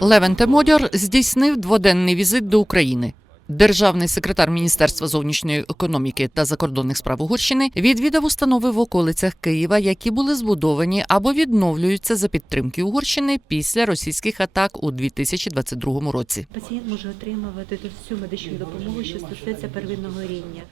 Левенте Модяр здійснив дводенний візит до України. Державний секретар Міністерства зовнішньої економіки та закордонних справ Угорщини відвідав установи в околицях Києва, які були збудовані або відновлюються за підтримки Угорщини після російських атак у 2022 році. Пацієнт може отримувати всю медичну допомогу, що стосується первинного рівня.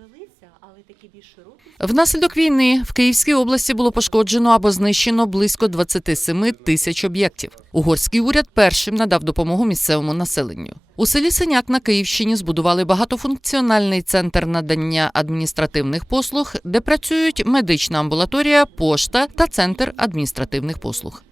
Але більш широкі Внаслідок війни в Київській області було пошкоджено або знищено близько 27 тисяч об'єктів. Угорський уряд першим надав допомогу місцевому населенню. У селі Синяк на Київщині збудували багатофункціональний центр надання адміністративних послуг, де працюють медична амбулаторія, пошта та центр адміністративних послуг.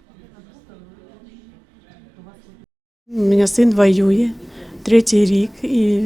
У мене син воює третій рік, і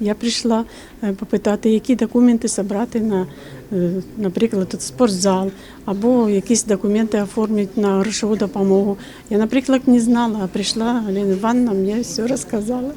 я прийшла е, попитати, які документи зібрати на, е, наприклад, спортзал, або якісь документи оформити на грошову допомогу. Я, наприклад, не знала, а прийшла Галина Івановна, мені все розказала.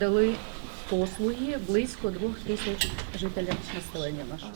дали послуги близько двох тисяч жителям населення нашого.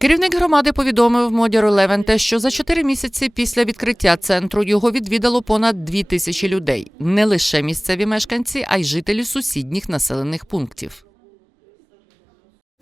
Керівник громади повідомив Модяру Левенте, що за чотири місяці після відкриття центру його відвідало понад дві тисячі людей, не лише місцеві мешканці, а й жителі сусідніх населених пунктів.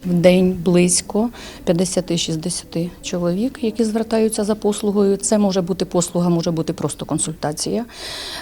В день близько 50-60 чоловік, які звертаються за послугою. Це може бути послуга, може бути просто консультація.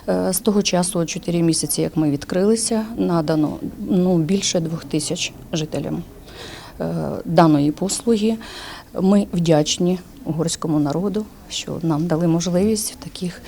Е, З того часу, 4 місяці, як ми відкрилися, надано ну, більше двох тисяч жителям даної послуги. Ми вдячні угорському народу, що нам дали можливість в таких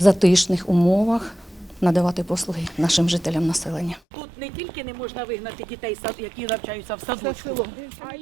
затишних умовах надавати послуги нашим жителям населення. Тут не тільки не можна вигнати дітей, сад- які навчаються в садочку, а й.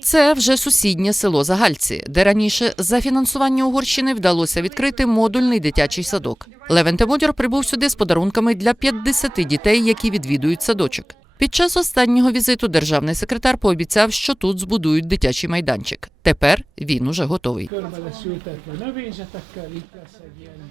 Це вже сусіднє село Загальці, де раніше за фінансування Угорщини вдалося відкрити модульний дитячий садок. Левенте Модяр прибув сюди з подарунками для 50 дітей, які відвідують садочок. Під час останнього візиту державний секретар пообіцяв, що тут збудують дитячий майданчик. Тепер він уже готовий.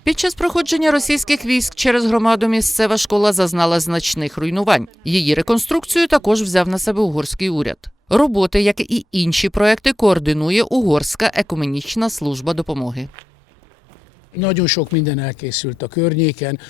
Під час проходження російських військ через громаду місцева школа зазнала значних руйнувань. Її реконструкцію також взяв на себе угорський уряд. Роботи, як і інші проекти, координує Угорська екуменічна служба допомоги.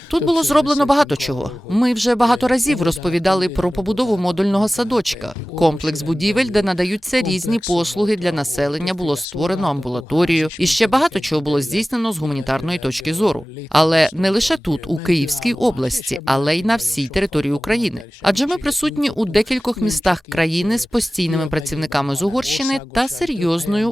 Тут було зроблено багато чого. Ми вже багато разів розповідали про побудову модульного садочка. Комплекс будівель, де надаються різні послуги для населення, було створено амбулаторію, і ще багато чого було здійснено з гуманітарної точки зору. Але не лише тут, у Київській області, але й на всій території України. Адже ми присутні у декількох містах країни з постійними працівниками з Угорщини та серйозною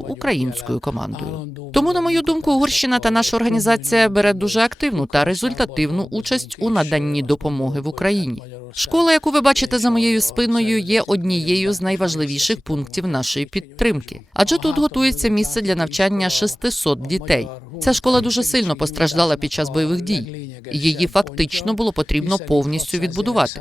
українською командою. Тому, на мою думку, Угорщина та наша організація бере дуже активну та результативну участь у наданні допомоги в Україні. Школа, яку ви бачите за моєю спиною, є однією з найважливіших пунктів нашої підтримки, адже тут готується місце для навчання 600 дітей. Ця школа дуже сильно постраждала під час бойових дій. Її фактично було потрібно повністю відбудувати.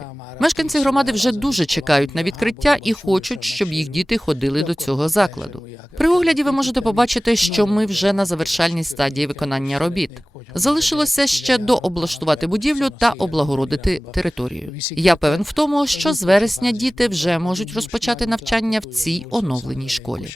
Мешканці громади вже дуже чекають на відкриття і хочуть, щоб їх діти ходили до цього закладу. При огляді ви можете побачити, що ми вже на завершальній стадії виконання робіт. Залишилося ще дооблаштувати будівлю та облагородити територію. Я певен в тому, що з вересня діти вже можуть розпочати навчання в цій оновленій школі.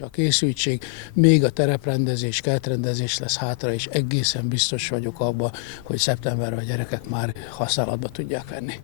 Egészen biztos vagyok abban, hogy szeptemberben a gyerekek már használatba tudják venni.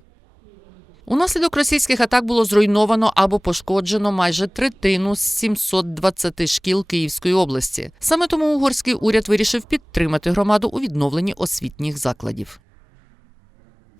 Унаслідок російських атак було зруйновано або пошкоджено майже третину з 720 шкіл Київської області. Саме тому угорський уряд вирішив підтримати громаду у відновленні освітніх закладів.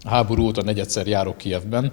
Габурута óta negyedszer járok Kijevben,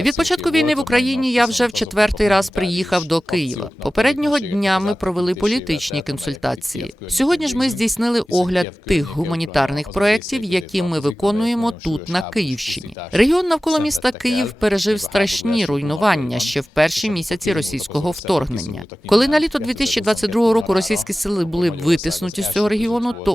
Від початку війни в Україні я вже в четвертий раз приїхав до Києва. Попереднього дня ми провели політичні консультації. Сьогодні ж ми здійснили огляд тих гуманітарних проєктів, які ми виконуємо тут на Київщині. Регіон навколо міста Київ пережив страшні руйнування ще в перші місяці російського вторгнення. Коли на літо 2022 року російські сили були витиснуті з цього регіону, то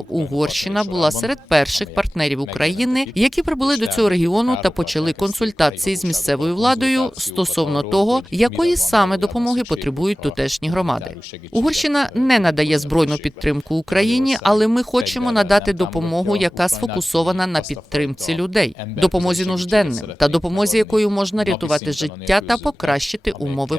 Угорщина була серед перших партнерів України, які прибули до цього регіону та почали консультації з місцевою владою стосовно того, якої саме допомоги потребують тутешні громади. Угорщина не надає збройну підтримку Україні, але ми хочемо надати допомогу, яка сфокусована на підтримці людей, допомозі нужденним та допомозі, якою можна рятувати життя та покращити умови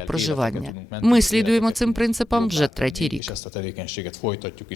проживання. Ми слідуємо цим принципам вже третій рік. És ezt a tevékenységet folytatjuk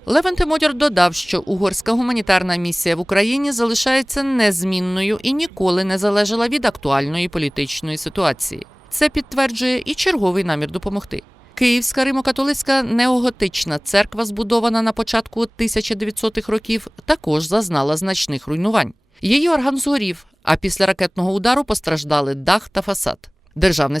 Левен Тимодяр додав, що угорська гуманітарна місія в Україні залишається незмінною і ніколи не залежала від актуальної політичної ситуації. Це підтверджує і черговий намір допомогти. Київська римокатолицька неоготична церква, збудована на початку 1900-х років, також зазнала значних руйнувань. Її орган згорів, а після ракетного удару постраждали дах та фасад. Державний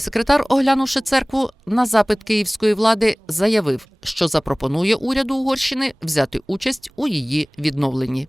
секретар, оглянувши церкву на запит київської влади, заявив, що запропонує уряду Угорщини взяти участь у її відновленні.